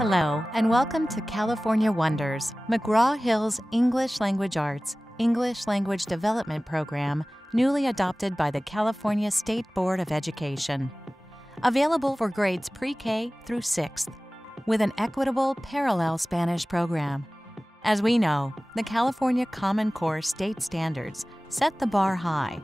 Hello, and welcome to California Wonders, McGraw Hill's English Language Arts English Language Development Program, newly adopted by the California State Board of Education. Available for grades pre K through 6th, with an equitable parallel Spanish program. As we know, the California Common Core state standards set the bar high.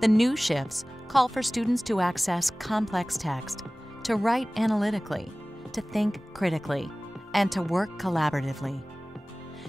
The new shifts call for students to access complex text, to write analytically, to think critically, and to work collaboratively.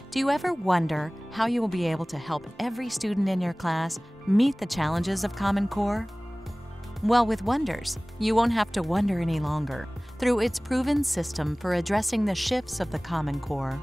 Do you ever wonder how you will be able to help every student in your class meet the challenges of Common Core? Well, with Wonders, you won't have to wonder any longer. Through its proven system for addressing the shifts of the Common Core,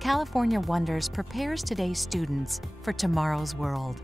California Wonders prepares today's students for tomorrow's world.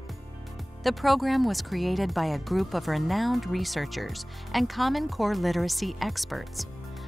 The program was created by a group of renowned researchers and Common Core literacy experts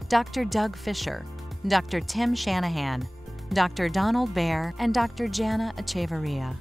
Dr. Doug Fisher, Dr. Tim Shanahan, Dr. Donald Bear, and Dr. Jana Echevarria.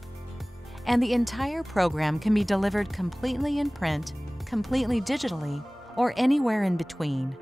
And the entire program can be delivered completely in print, completely digitally, or anywhere in between.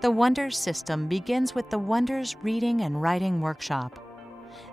The Wonders system begins with the Wonders Reading and Writing Workshop.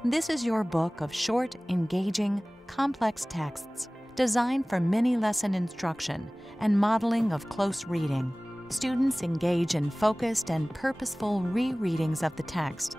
This is your book of short, engaging, complex texts designed for mini lesson instruction and modeling of close reading. Students engage in focused and purposeful rereadings of the text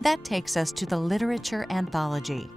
that takes us to the Literature Anthology,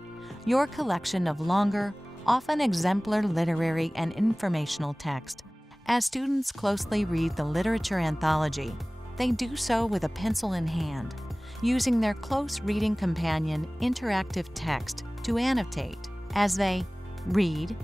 your collection of longer, often exemplar literary and informational text. As students closely read the Literature Anthology, they do so with a pencil in hand, using their close reading companion interactive text to annotate as they read,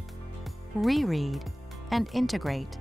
reread, and integrate.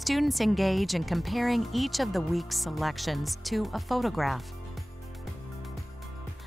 Students engage in comparing each of the week's selections to a photograph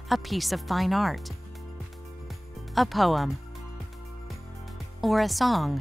a piece of fine art, a poem, or a song.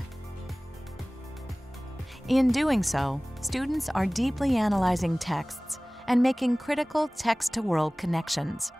In doing so, students are deeply analyzing texts and making critical text to world connections.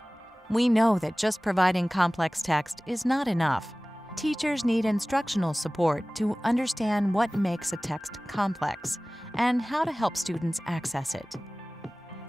We know that just providing complex text is not enough. Teachers need instructional support to understand what makes a text complex and how to help students access it.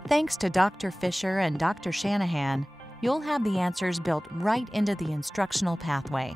Thanks to Dr. Fisher and Dr. Shanahan, you'll have the answers built right into the instructional pathway.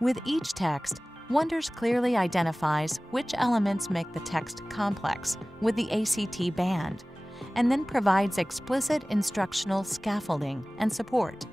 With each text, Wonders clearly identifies which elements make the text complex with the ACT band, and then provides explicit instructional scaffolding and support.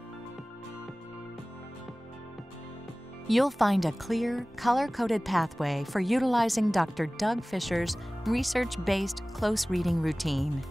You'll find a clear, color-coded pathway for utilizing Dr. Doug Fisher's research-based close reading routine.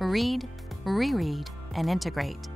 Read, reread, and integrate.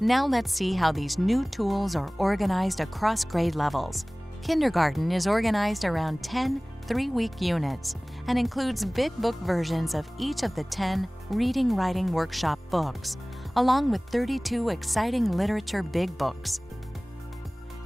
Now let's see how these new tools are organized across grade levels. Kindergarten is organized around 10 three-week units and includes big book versions of each of the 10 Reading Writing Workshop books, along with 32 exciting literature big books.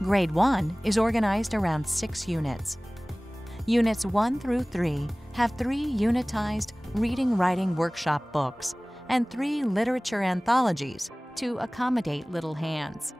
Grade 1 is organized around 6 units. Units 1 through 3 have three unitized Reading Writing Workshop books and three literature anthologies to accommodate little hands.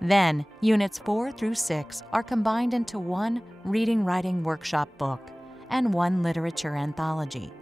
Then, Units 4 through 6 are combined into one Reading Writing Workshop book and one literature anthology.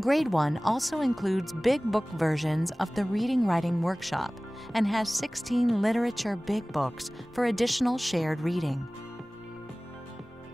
Grade 1 also includes big book versions of the Reading Writing Workshop and has 16 literature big books for additional shared reading.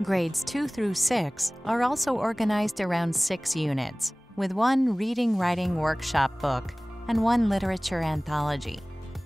Grades 2 through 6 are also organized around six units, with one Reading Writing Workshop book and one literature anthology.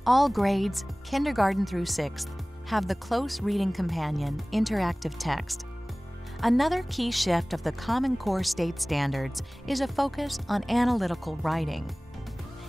All grades, kindergarten through 6th, have the Close Reading Companion interactive text. Another key shift of the Common Core state standards is a focus on analytical writing.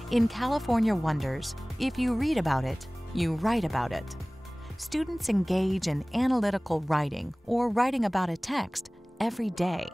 In California Wonders, if you read about it, you write about it. Students engage in analytical writing or writing about a text every day.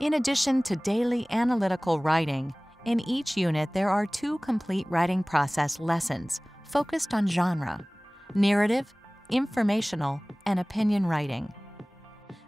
In addition to daily analytical writing, in each unit, there are two complete writing process lessons focused on genre narrative, informational, and opinion writing.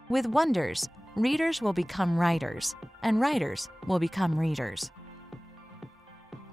With Wonders, readers will become writers, and writers will become readers.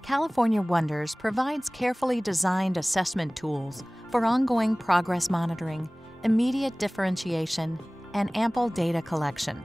California Wonders provides carefully designed assessment tools for ongoing progress monitoring, immediate differentiation, and ample data collection.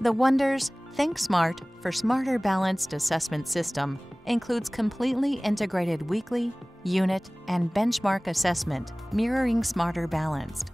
The Wonders Think Smart for Smarter Balanced Assessment System includes completely integrated weekly, unit, and benchmark assessment mirroring Smarter Balanced.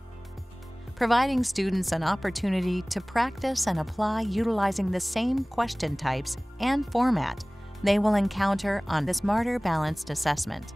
Providing students an opportunity to practice and apply utilizing the same question types and format they will encounter on the Smarter Balanced Assessment.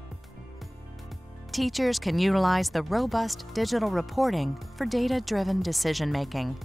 Teachers can utilize the robust digital reporting for data-driven decision-making.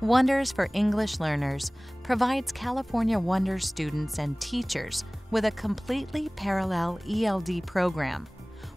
Wonders for English Learners provides California Wonders students and teachers with a completely parallel ELD program,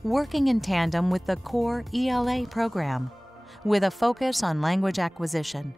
working in tandem with the core ELA program, with a focus on language acquisition.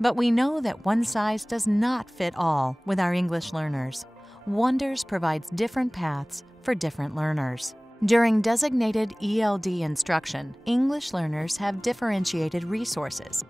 But we know that one size does not fit all with our English learners. Wonders provides different paths for different learners. During designated ELD instruction, English learners have differentiated resources.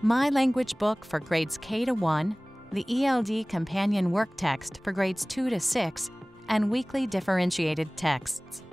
My Language Book for grades K to 1, the ELD Companion Work Text for grades 2 to 6, and weekly differentiated texts.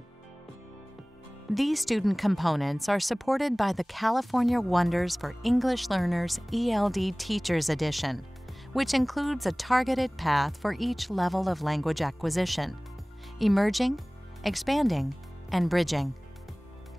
These student components are supported by the California Wonders for English Learners ELD Teachers Edition, which includes a targeted path for each level of language acquisition, emerging, expanding, and bridging.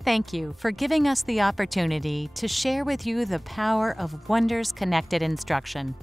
Thank you for giving us the opportunity to share with you the power of Wonders Connected Instruction.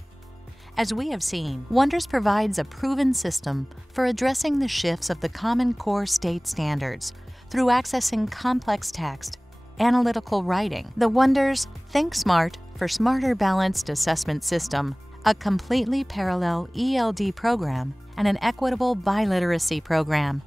As we have seen, Wonders provides a proven system for addressing the shifts of the Common Core state standards through accessing complex text, analytical writing. The Wonders Think Smart for Smarter Balanced Assessment System, a completely parallel ELD program, and an equitable biliteracy program.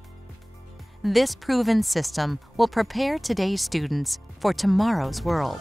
This proven system will prepare today's students for tomorrow's world.